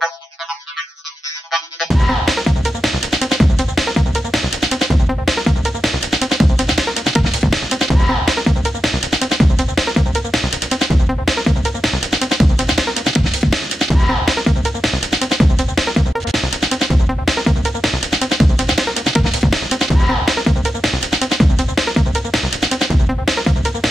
last